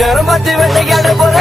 நேரம் பார்த்து வேட்டையாட போற